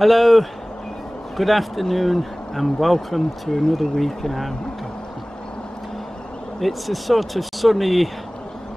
Hello, good afternoon and welcome to another week in our garden. It's a sort of sunny,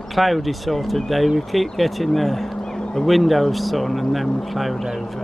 cloudy sort of day. We keep getting a, a window of sun and then cloud over.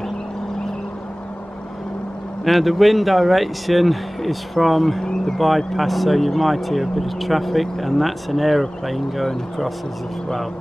Now the wind direction is from the bypass so you might hear a bit of traffic and that's an aeroplane going across us as well.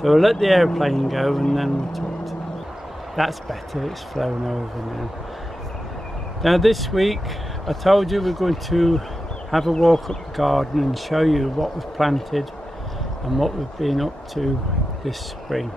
So we'll let the aeroplane go and then we'll talk. That's better, it's flown over now. Now this week I told you we're going to have a walk up the garden and show you what we've planted and what we've been up to this spring.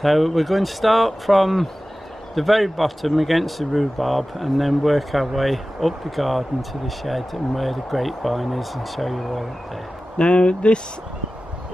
So we're going to start from the very bottom against the rhubarb and then work our way up the garden to the shed and where the grapevine is and show you all up there. Now this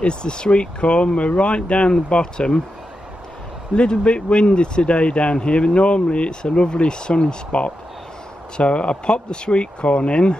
is the sweet corn, we're right down the bottom a little bit windy today down here but normally it's a lovely sunny spot. So I popped the sweet corn in.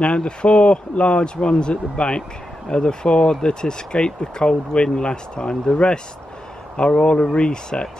Now the four large ones at the back are the four that escaped the cold wind last time. The rest are all a reset.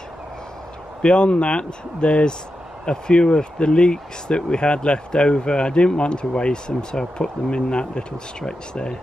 Beyond that there's a few of the leeks that we had left over. I didn't want to waste them so I put them in that little stretch there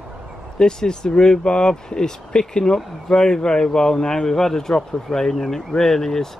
this is the rhubarb. It's picking up very, very well now. We've had a drop of rain and it really is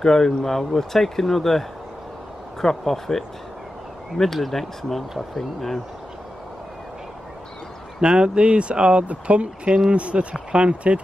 growing well. We'll take another crop off it middle of next month, I think now. Now these are the pumpkins that are planted.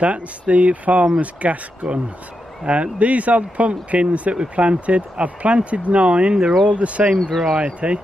That's the farmer's gas guns. Uh, these are the pumpkins that we planted. I've planted nine, they're all the same variety.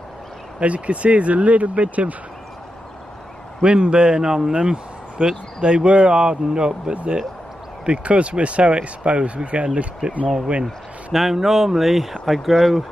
As you can see, there's a little bit of wind burn on them but they were hardened up but the, because we're so exposed we get a little bit more wind. Now normally I grow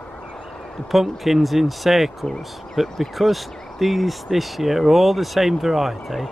the pumpkins in circles but because these this year are all the same variety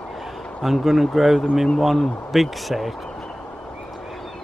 I'm going to grow them in one big circle.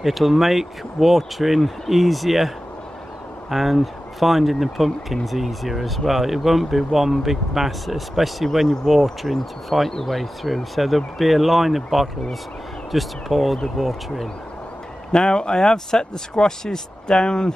It'll make watering easier and finding the pumpkins easier as well. It won't be one big mass, especially when you're watering to fight your way through. So there'll be a line of bottles just to pour the water in. Now I have set the squashes down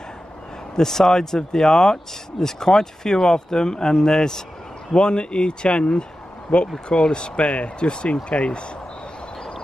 the sides of the arch. There's quite a few of them and there's one at each end, what we call a spare, just in case.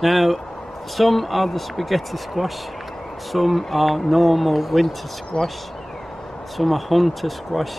Now some are the spaghetti squash, some are normal winter squash some are hunter squash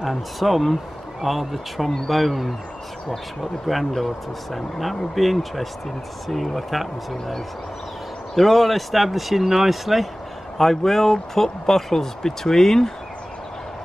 and some are the trombone squash what the granddaughter sent. That would be interesting to see what happens with those. They're all establishing nicely. I will put bottles between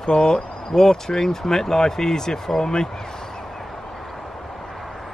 for watering to make life easier for me.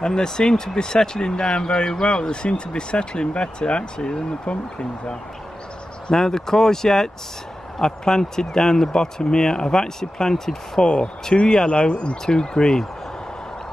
And they seem to be settling down very well. They seem to be settling better actually than the pumpkins are. Now the courgettes I've planted down the bottom here. I've actually planted four two yellow and two green.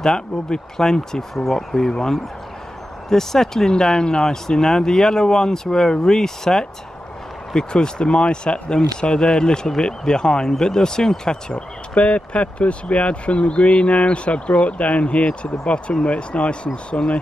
That will be plenty for what we want. They're settling down nicely now. The yellow ones were reset because the mice ate them so they're a little bit behind but they'll soon catch up. Spare peppers we had from the greenhouse I brought down here to the bottom where it's nice and sunny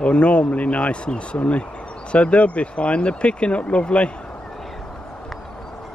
or normally nice and sunny. So they'll be fine. They're picking up lovely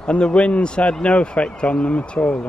and the winds had no effect on them at all.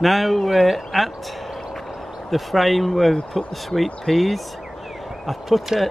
Now we're at the frame where we put the sweet peas. I've put a,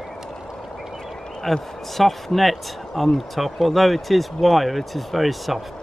a soft net on the top, although it is wire, it is very soft.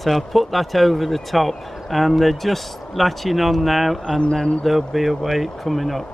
So I've put that over the top and they're just latching on now and then there'll be a coming up.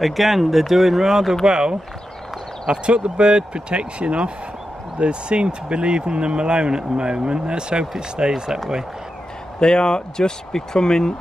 Again, they're doing rather well. I've took the bird protection off they seem to be leaving them alone at the moment. Let's hope it stays that way. They are just becoming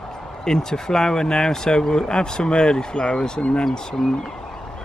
into flower now, so we'll have some early flowers and then some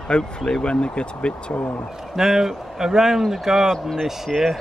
hopefully when they get a bit taller. Now around the garden this year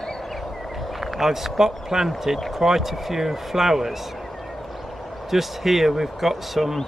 I've spot planted quite a few flowers. Just here we've got some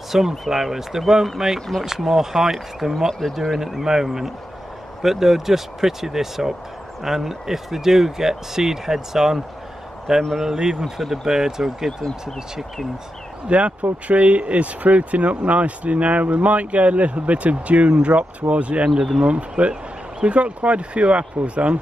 sunflowers. They won't make much more height than what they're doing at the moment but they'll just pretty this up and if they do get seed heads on then we'll leave them for the birds or give them to the chickens. The apple tree is fruiting up nicely now. We might get a little bit of June drop towards the end of the month but we've got quite a few apples on.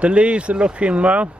The leaves are looking well.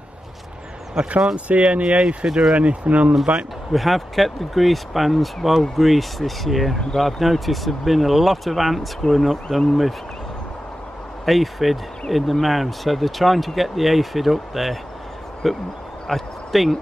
I can't see any aphid or anything on the back. We have kept the grease bands well greased this year, but I've noticed there's been a lot of ants growing up them with aphid in the mound. So they're trying to get the aphid up there. But I think,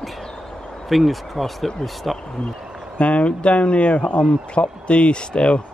fingers crossed, that we've stopped them. Now down here on plot D still,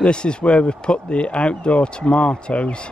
this is where we put the outdoor tomatoes.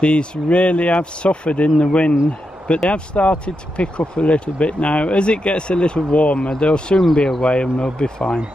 These really have suffered in the wind but they have started to pick up a little bit now. As it gets a little warmer, they'll soon be away and they'll be fine.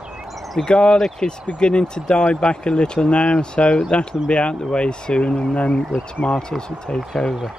The garlic is beginning to die back a little now, so that'll be out the way soon and then the tomatoes will take over.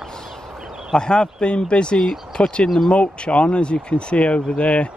I have been busy putting the mulch on, as you can see over there,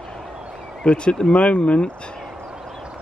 but at the moment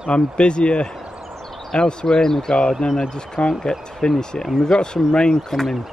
I'm busier elsewhere in the garden and I just can't get to finish it. And we've got some rain coming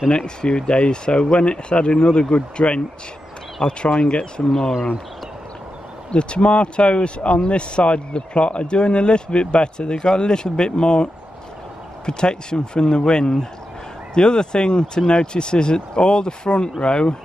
the next few days so when it's had another good drench I'll try and get some more on. The tomatoes on this side of the plot are doing a little bit better. They've got a little bit more protection from the wind. The other thing to notice is that all the front row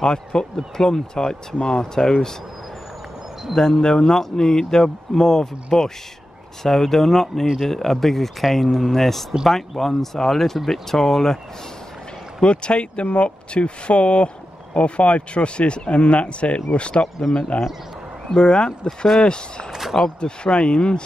I've put the plum type tomatoes then they'll not need they're more of a bush so they'll not need a, a bigger cane than this. The back ones are a little bit taller We'll take them up to four or five trusses and that's it. We'll stop them at that. We're at the first of the frames.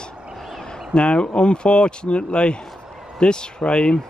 Now, unfortunately, this frame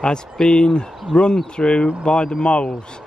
has been run through by the moles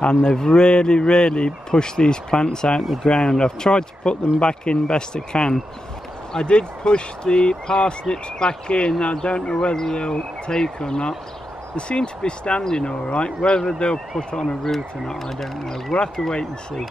and they've really really pushed these plants out of the ground I've tried to put them back in best I can I did push the parsnips back in I don't know whether they'll take or not they seem to be standing all right. Whether they'll put on a root or not, I don't know. We'll have to wait and see.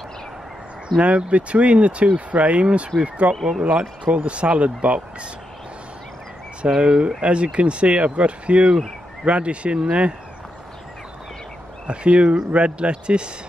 Now, between the two frames, we've got what we like to call the salad box. So, as you can see, I've got a few radish in there, a few red lettuce,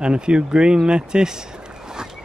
and a few green lettuce,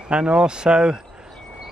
and also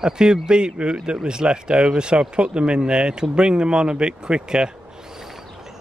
a few beetroot that was left over. So I put them in there. It'll bring them on a bit quicker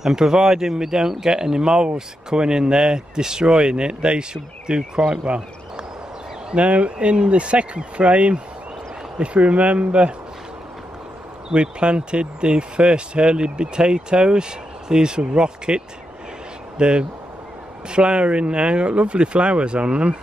and providing we don't get any moles coming in there destroying it they should do quite well now in the second frame if you remember we planted the first early potatoes. These are rocket. They're flowering now. Got lovely flowers on them.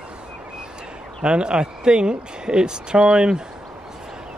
And I think it's time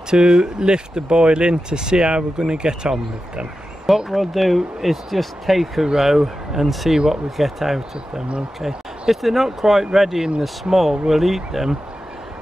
to lift the boiling to see how we're going to get on with them. What we'll do is just take a row and see what we get out of them, okay? If they're not quite ready in the small, we'll eat them,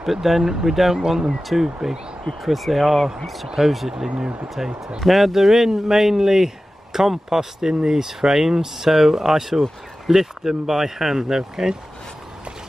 but then we don't want them too big because they are supposedly new potatoes. Now they're in mainly compost in these frames, so I shall lift them by hand, okay?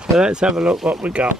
So let's have a look what we got.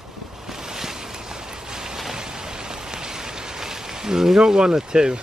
Mm, we got one or two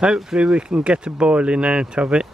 hopefully we can get a boiling out of it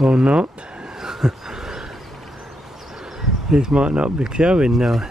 or not. This might not be showing now.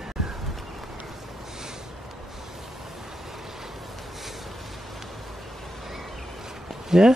Yeah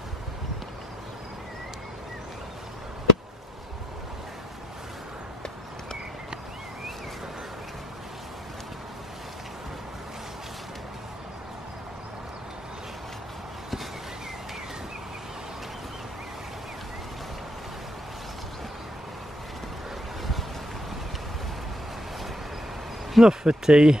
enough for tea.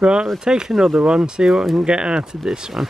Right, we'll take another one, see what we can get out of this one.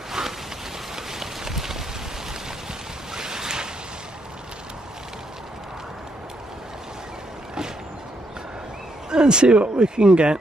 And see what we can get.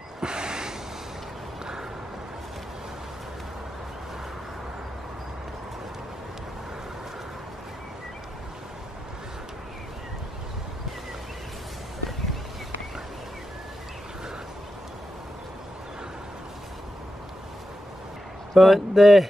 But they're,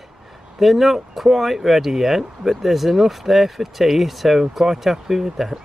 they're not quite ready yet, but there's enough there for tea, so I'm quite happy with that.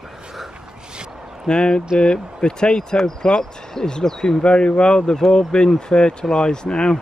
Now the potato plot is looking very well. They've all been fertilised now.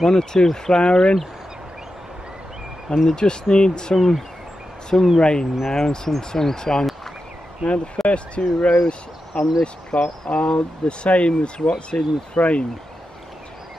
One or two flowering and they just need some some rain now and some sunshine. Now the first two rows on this plot are the same as what's in the frame.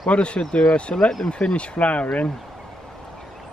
What I should do, I should let them finish flowering,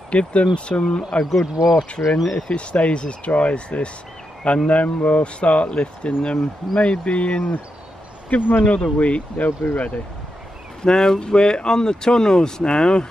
give them some a good watering if it stays as dry as this and then we'll start lifting them. Maybe in give them another week they'll be ready. Now we're on the tunnels now.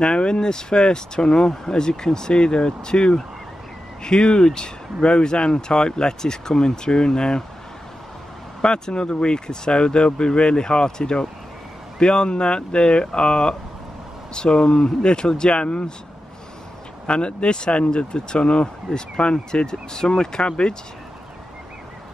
Now in this first tunnel as you can see there are two huge Roseanne type lettuce coming through now. About another week or so they'll be really hearted up beyond that there are some little gems and at this end of the tunnel is planted summer cabbage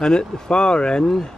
and at the far end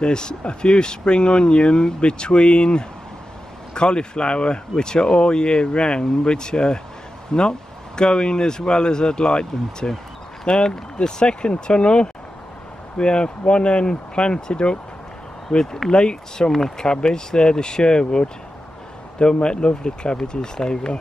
there's a few spring onion between cauliflower which are all year round which are not going as well as I'd like them to. Now the second tunnel we have one end planted up with late summer cabbage, they're the Sherwood. They'll make lovely cabbages they will.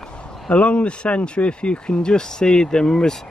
Along the centre, if you can just see them, was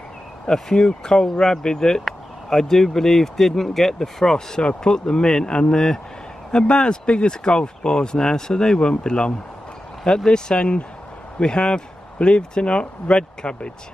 a few kohlrabi that I do believe didn't get the frost, so I put them in and they're about as big as golf balls now, so they won't be long. At this end, we have, believe it or not, red cabbage.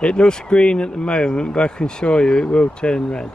It looks green at the moment, but I can show you it will turn red.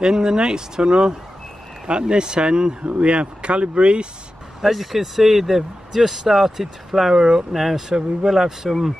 In the next tunnel, at this end, we have calabrese as you can see, they've just started to flower up now, so we will have some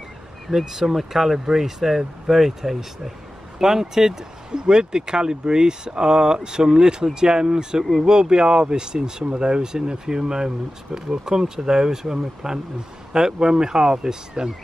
midsummer calabrese. They're very tasty. Planted with the calabrese are some little gems that we will be harvesting some of those in a few moments, but we'll come to those when we plant them, uh, when we harvest them.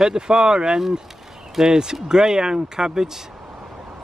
At the far end, there's greyhound cabbage.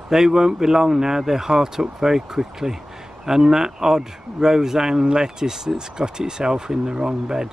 They won't be long now, they heart up very quickly and that odd Roseanne lettuce that's got itself in the wrong bed.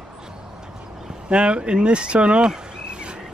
Now in this tunnel,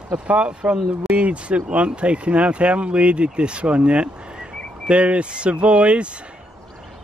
apart from the weeds that want taken out, I haven't weeded this one yet, there is Savoys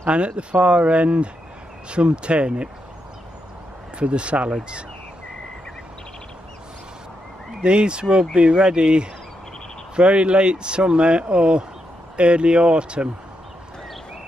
and at the far end some turnip for the salads. These will be ready very late summer or early autumn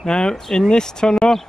now in this tunnel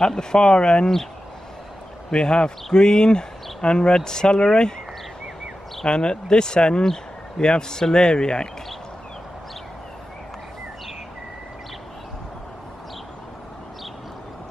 at the far end we have green and red celery and at this end we have celeriac.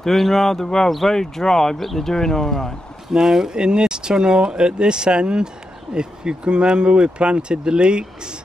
Doing rather well, very dry but they're doing alright. Now in this tunnel at this end if you can remember we planted the leeks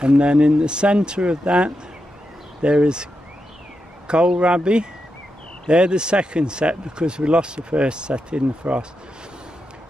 and then in the centre of that there is kohlrabi. They're the second set because we lost the first set in the frost.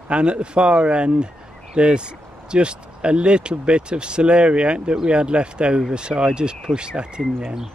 And at the far end, there's just a little bit of celeriac that we had left over, so I just pushed that in the end.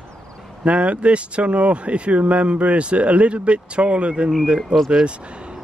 Now this tunnel, if you remember, is a little bit taller than the others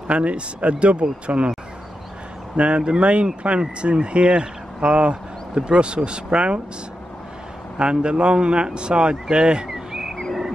and it's a double tunnel. Now the main plants in here are the Brussels sprouts and along that side there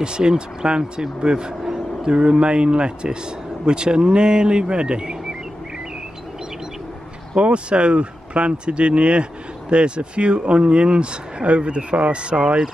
it's interplanted with the romaine lettuce which are nearly ready. Also planted in here there's a few onions over the far side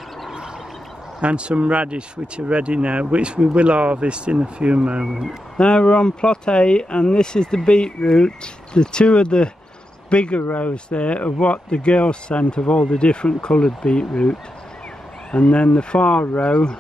and some radish which are ready now which we will harvest in a few moments. Now we're on plot A and this is the beetroot. The two of the bigger rows there of what the girls sent of all the different coloured beetroot and then the far row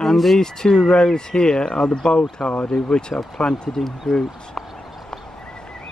and these two rows here are the Boltardy which are planted in groups.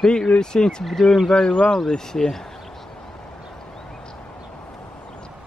Beetroot seems to be doing very well this year.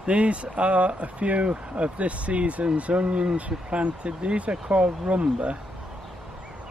These are a few of this season's onions we planted. These are called rumba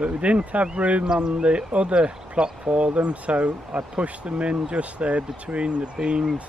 but we didn't have room on the other plot for them so I pushed them in just there between the beans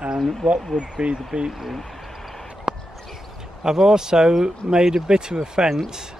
and what would be the beetroot. I've also made a bit of a fence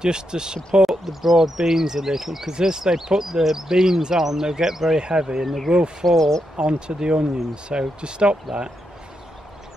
just to support the broad beans a little because as they put the beans on they'll get very heavy and they will fall onto the onions so to stop that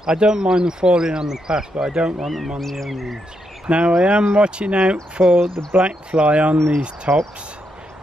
I don't mind them falling on the path but I don't want them on the onions now I am watching out for the black fly on these tops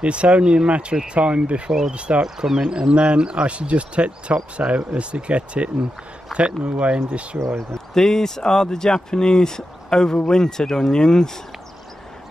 it's only a matter of time before they start coming and then I should just take tops out as they get it and take them away and destroy them. These are the Japanese overwintered onions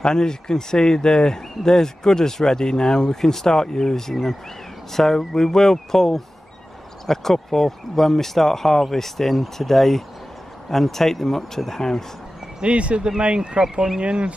and as you can see they're, they're as good as ready now we can start using them so we will pull a couple when we start harvesting today and take them up to the house. These are the main crop onions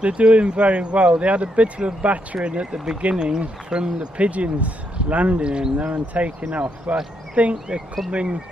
they're doing very well. They had a bit of a battering at the beginning from the pigeons landing in them and taking off, but I think they're coming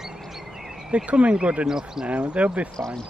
they're coming good enough now. They'll be fine.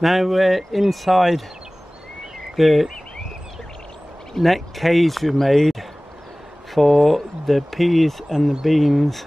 Now we're inside the net cage we made for the peas and the beans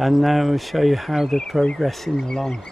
and now I'll show you how they're progressing along.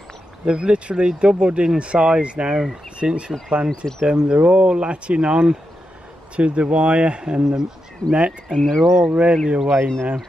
They've literally doubled in size now since we planted them. They're all latching on to the wire and the net and they're all really away now.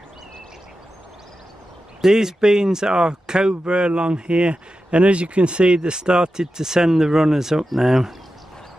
These beans are cobra along here and as you can see they started to send the runners up now.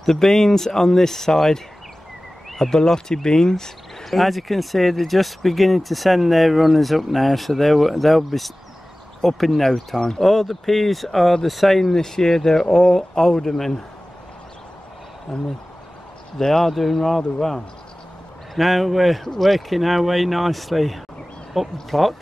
The beans on this side are Borlotti beans. As you can see they're just beginning to send their runners up now so they'll, they'll be up in no time. All the peas are the same this year, they're all alderman and they are doing rather well. Now we're working our way nicely up the plot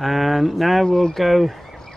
and now we'll go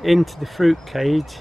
into the fruit cage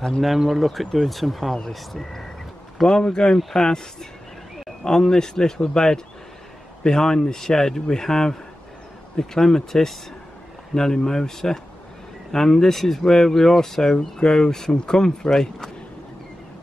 and then we'll look at doing some harvesting. While we're going past on this little bed behind the shed we have the clematis Nelly Moser and this is where we also grow some comfrey.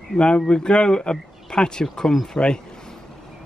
Now we grow a patch of comfrey.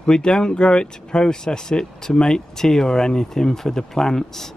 We don't grow it to process it to make tea or anything for the plants.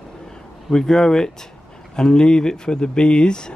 We grow it and leave it for the bees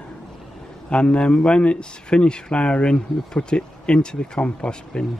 and then when it's finished flowering we put it into the compost bin.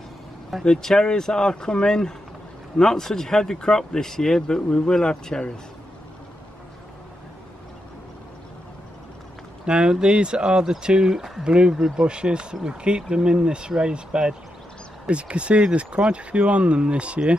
The cherries are coming not such a heavy crop this year but we will have cherries Now these are the two blueberry bushes. We keep them in this raised bed. As you can see there's quite a few on them this year.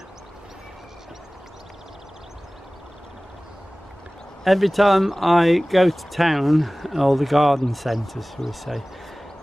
Every time I go to town, or the garden centre shall we say,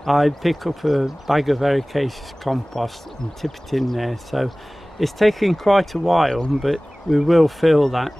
I pick up a bag of ericaceous compost and tip it in there. So it's taking quite a while but we will fill that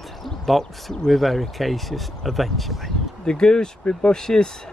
box with ericaceous eventually. The gooseberry bushes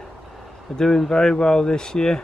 are doing very well this year.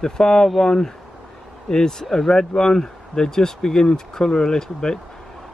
The far one is a red one. They're just beginning to colour a little bit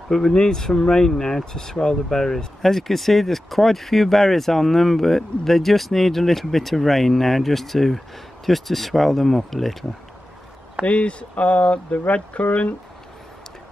but we need some rain now to swell the berries. As you can see there's quite a few berries on them but they just need a little bit of rain now just to just to swell them up a little. These are the red currant.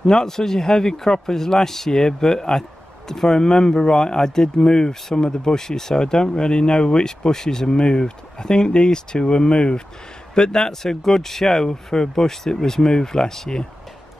Not such a heavy crop as last year but I if I remember right, I did move some of the bushes, so I don't really know which bushes are moved. I think these two were moved, but that's a good show for a bush that was moved last year.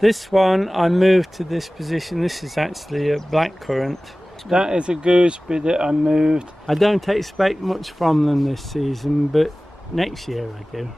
This one I moved to this position. This is actually a black currant. That is a gooseberry that I moved. I don't expect much from them this season, but next year I do.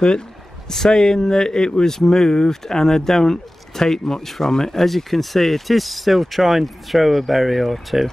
But saying that it was moved and I don't take much from it. As you can see, it is still trying to throw a berry or two.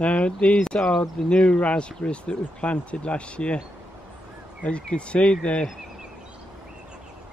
Now, these are the new raspberries that we planted last year. As you can see, they're,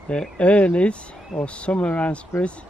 they're earlies or summer raspberries.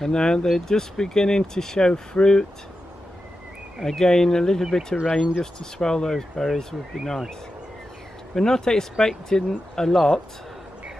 And now they're just beginning to show fruit. Again, a little bit of rain just to swell those berries would be nice. We're not expecting a lot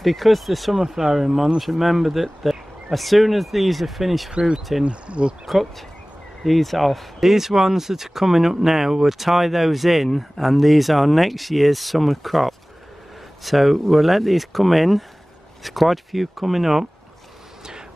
because the summer flowering ones, remember that the, as soon as these are finished fruiting, we'll cut these off. These ones that are coming up now, we'll tie those in and these are next year's summer crop. So we'll let these come in. There's quite a few coming up.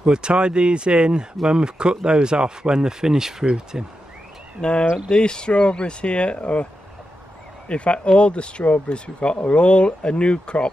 We'll tie these in when we've cut those off when they're finished fruiting. Now these strawberries here are in fact all the strawberries we've got are all a new crop.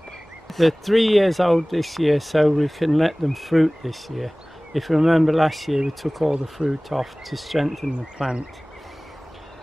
They're three years old this year so we can let them fruit this year. If you remember last year we took all the fruit off to strengthen the plant.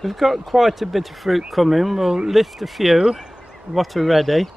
We've got quite a bit of fruit coming. We'll lift a few what are ready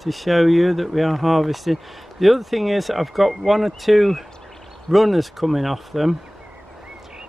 to show you that we are harvesting. The other thing is I've got one or two runners coming off them.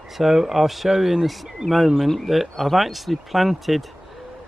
So I'll show you in a moment that I've actually planted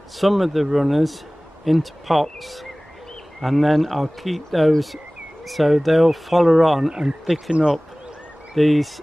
some of the runners into pots and then I'll keep those so they'll follow on and thicken up these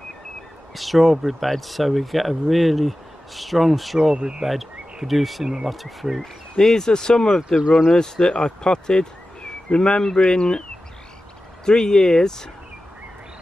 strawberry beds so we get a really strong strawberry bed producing a lot of fruit. These are some of the runners that I potted. Remember in three years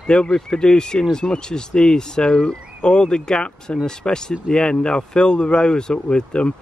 they'll be producing as much as these so all the gaps and especially at the end I'll fill the rows up with them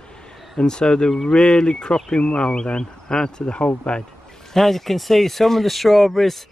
and so they're really cropping well then out of the whole bed. As you can see some of the strawberries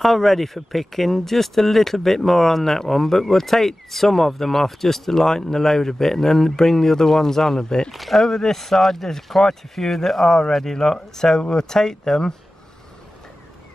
are ready for picking. Just a little bit more on that one but we'll take some of them off just to lighten the load a bit and then bring the other ones on a bit. Over this side there's quite a few that are ready lot so we'll take them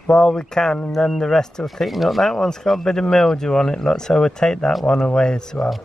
while we can and then the rest will thicken up. That one's got a bit of mildew on it look so we'll take that one away as well.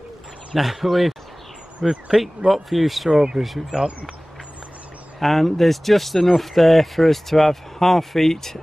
Now we've we've picked what few strawberries we've got and there's just enough there for us to have half each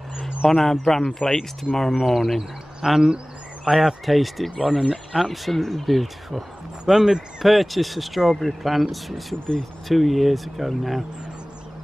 on our bran flakes tomorrow morning and I have tasted one and absolutely beautiful. When we purchased the strawberry plants, which would be two years ago now,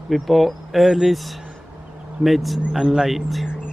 we bought earlies, mids and late.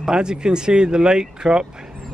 As you can see the late crop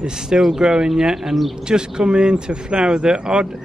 is still growing yet and just coming into flower. the odd,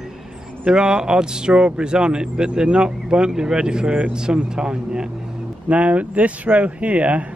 there are odd strawberries on it but they're not won't be ready for some time yet. Now this row here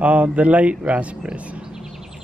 are the late raspberries,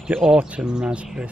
the autumn raspberries.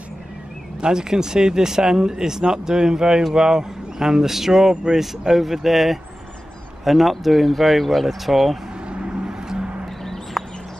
As you can see this end is not doing very well and the strawberries over there are not doing very well at all.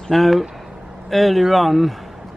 Now earlier on,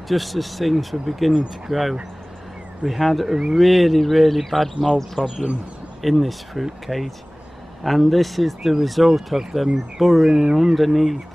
just as things were beginning to grow, we had a really really bad mold problem in this fruit cage and this is the result of them burrowing underneath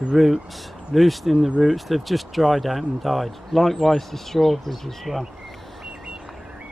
the roots loosening the roots. They've just dried out and died. Likewise the strawberries as well.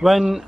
When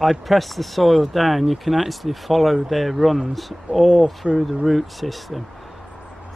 I press the soil down you can actually follow their runs all through the root system.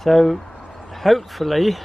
So hopefully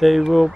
they will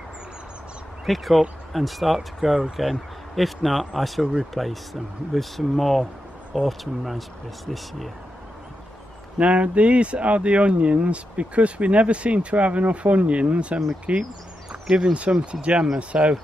pick up and start to grow again if not I shall replace them with some more autumn raspberries this year. Now these are the onions. Because we never seem to have enough onions and we keep giving some to Gemma so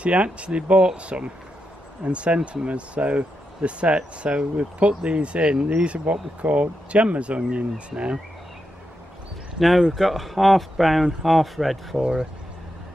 she actually bought some and sent them us so the set. So we've put these in. These are what we call Gemma's onions now. Now we've got half brown half red for her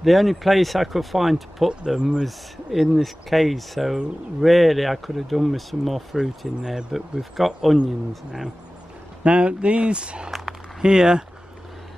the only place I could find to put them was in this cage so really I could have done with some more fruit in there but we've got onions now now these here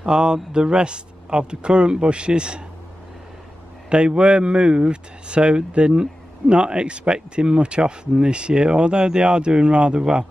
are the rest of the currant bushes. They were moved so they're not expecting much off them this year although they are doing rather well.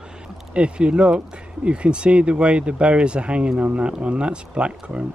If you look you can see the way the berries are hanging on that one, that's blackcurrant.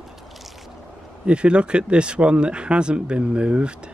If you look at this one that hasn't been moved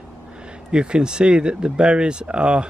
you can see that the berries are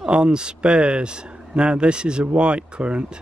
on spurs. Now this is a white currant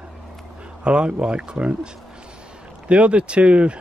I like white currants. The other two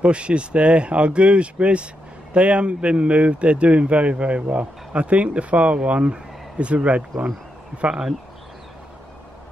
bushes there are gooseberries. They haven't been moved, they're doing very, very well. I think the far one is a red one. In fact, I,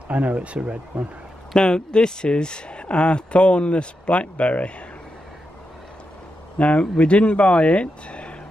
I know it's a red one. Now, this is our thornless blackberry. Now, we didn't buy it,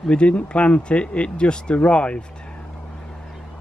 we didn't plant it, it just arrived.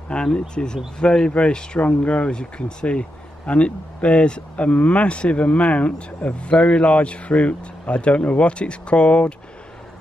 And it is a very, very strong grow, as you can see and it bears a massive amount of very large fruit. I don't know what it's called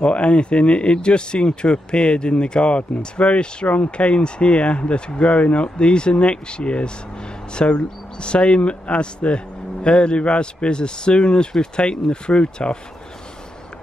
or anything. It, it just seemed to have appeared in the garden. It's very strong canes here that are growing up. These are next year's. So same as the early raspberries, as soon as we've taken the fruit off,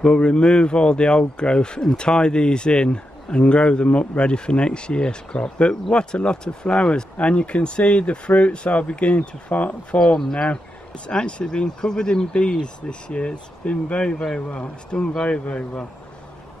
we'll remove all the old growth and tie these in and grow them up ready for next year's crop. But what a lot of flowers. And you can see the fruits are beginning to form now. It's actually been covered in bees this year. It's been very, very well. It's done very, very well.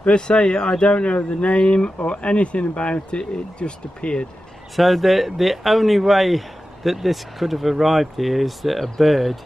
But say I don't know the name or anything about it, it just appeared. So the, the only way that this could have arrived here is that a bird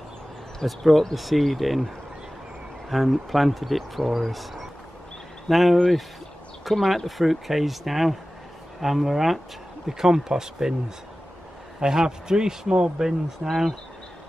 has brought the seed in and planted it for us. Now we've come out the fruit cage now and we're at the compost bins. I have three small bins now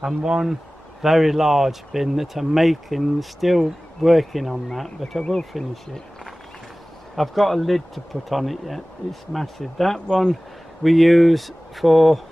and one very large bin that I'm making, still working on that, but I will finish it. I've got a lid to put on it yet, it's massive. That one we use for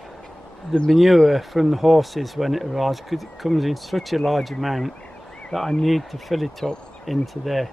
the manure from the horses when it arrives because it comes in such a large amount that I need to fill it up into there.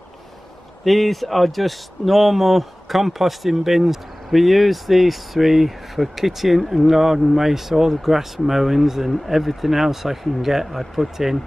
These are just normal composting bins. We use these three for kitchen and garden waste, all the grass mowings and everything else I can get I put in.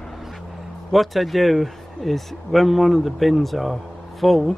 What I do is when one of the bins are full,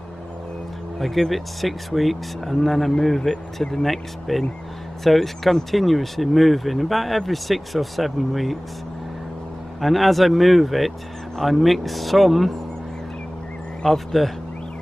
I give it six weeks and then I move it to the next bin. So it's continuously moving about every six or seven weeks. And as I move it, I mix some of the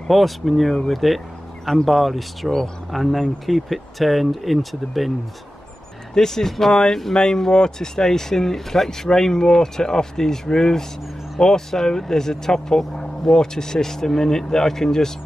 horse manure with it and barley straw and then keep it turned into the bins. This is my main water station. It collects rainwater off these roofs. Also, there's a top-up water system in it that I can just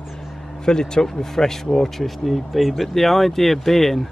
fill it up with fresh water if need be. But the idea being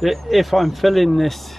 that if I'm filling this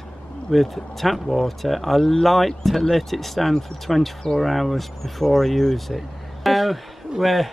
with tap water I like to let it stand for 24 hours before I use it. Now we're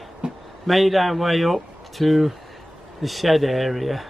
made our way up to the shed area.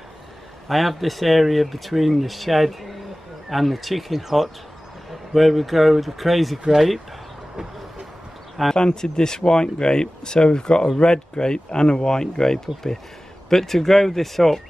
I have this area between the shed and the chicken hut where we grow the crazy grape. I planted this white grape so we've got a red grape and a white grape up here. But to grow this up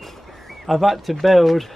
I've had to build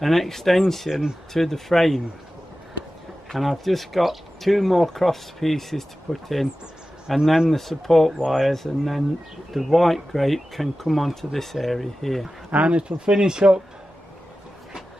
an extension to the frame and I've just got two more cross pieces to put in and then the support wires and then the white grape can come onto this area here and it will finish up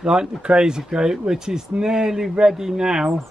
like the crazy grape which is nearly ready now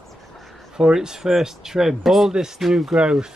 for its first trim. All this new growth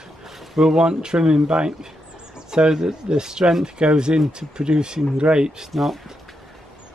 will want trimming back so that the strength goes into producing grapes not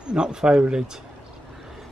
not foliage.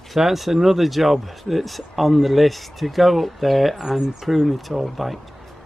So that's another job that's on the list to go up there and prune it all back.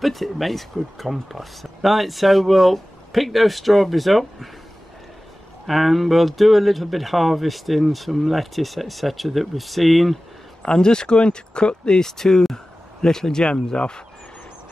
But it makes good compost. Right, so we'll pick those strawberries up and we'll do a little bit harvesting, some lettuce etc that we've seen. I'm just going to cut these two little gems off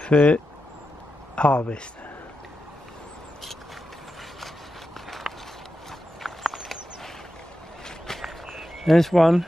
for harvest. There's one.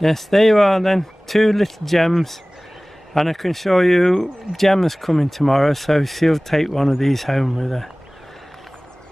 Yes, there you are then, two little gems. And I can show you Gemma's coming tomorrow, so she'll take one of these home with her.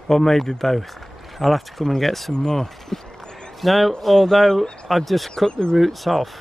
Or maybe both. I'll have to come and get some more. Now, although I've just cut the roots off,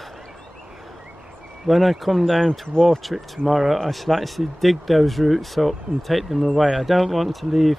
when I come down to water it tomorrow, I shall actually dig those roots up and take them away. I don't want to leave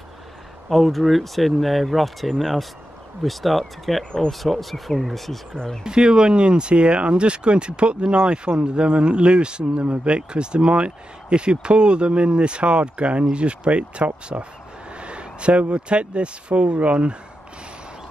old roots in there rotting, we start to get all sorts of funguses growing. A few onions here, I'm just going to put the knife under them and loosen them a bit because they might, if you pull them in this hard ground you just break tops off. So we'll take this full run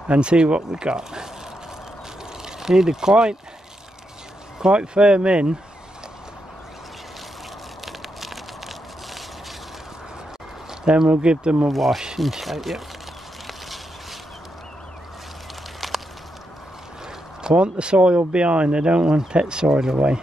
and see what we got. Need quite, quite firm in. Then we'll give them a wash and show you. I want the soil behind, I don't want that soil away.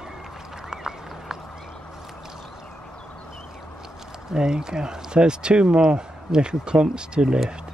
There you go. So there's two more little clumps to lift.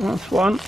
That's one.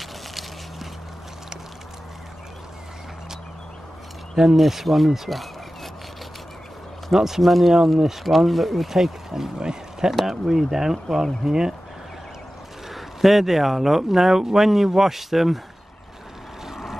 Then this one as well. Not so many on this one, but we'll take it anyway. Take that weed out while I'm here. There they are, look. Now, when you wash them,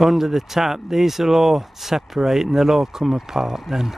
under the tap these will all separate and they'll all come apart then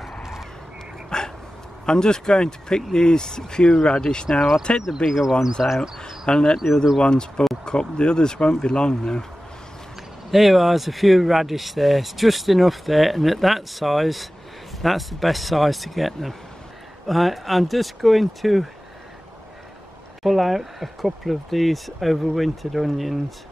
I'm just going to pick these few radish now. I'll take the bigger ones out and let the other ones bulk up. The others won't be long now. There you are, a few radish there. It's just enough there and at that size, that's the best size to get them. Right, I'm just going to pull out a couple of these overwintered onions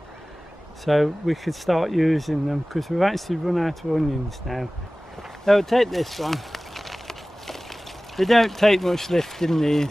so we could start using them because we've actually run out of onions now. So take this one. They don't take much lifting these.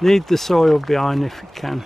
Leave the soil behind if you can.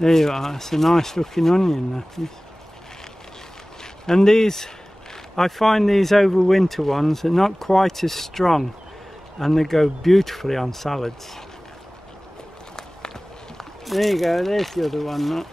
There you are, it's a nice looking onion that is. And these, I find these overwinter ones are not quite as strong and they go beautifully on salads. There you go, there's the other one. Look.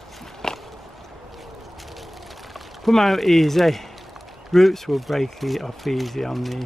Come out easy. Roots will break off easy on these.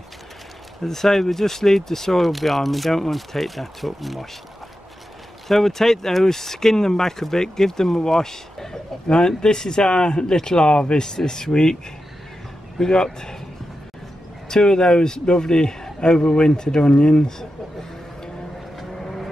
As I say, we just leave the soil behind. We don't want to take that up and wash it. So we'll take those, skin them back a bit, give them a wash. Right, this is our little harvest this week. We got two of those lovely overwintered onions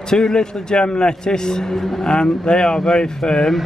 two little gem lettuce and they are very firm.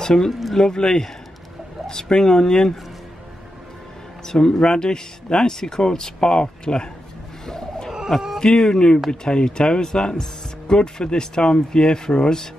Some lovely spring onion some radish. They're called sparkler. A few new potatoes that's good for this time of year for us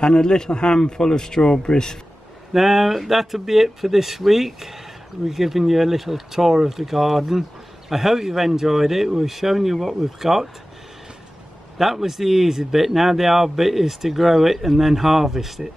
and a little handful of strawberries. Now that'll be it for this week. We're giving you a little tour of the garden I hope you've enjoyed it. We've shown you what we've got. That was the easy bit. Now the hard bit is to grow it and then harvest it.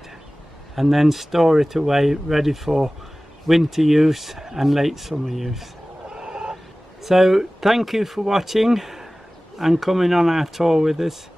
And then store it away ready for winter use and late summer use. So thank you for watching and coming on our tour with us.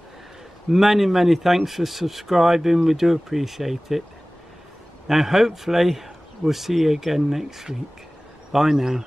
Many, many thanks for subscribing. We do appreciate it. Now hopefully we'll see you again next week. Bye now.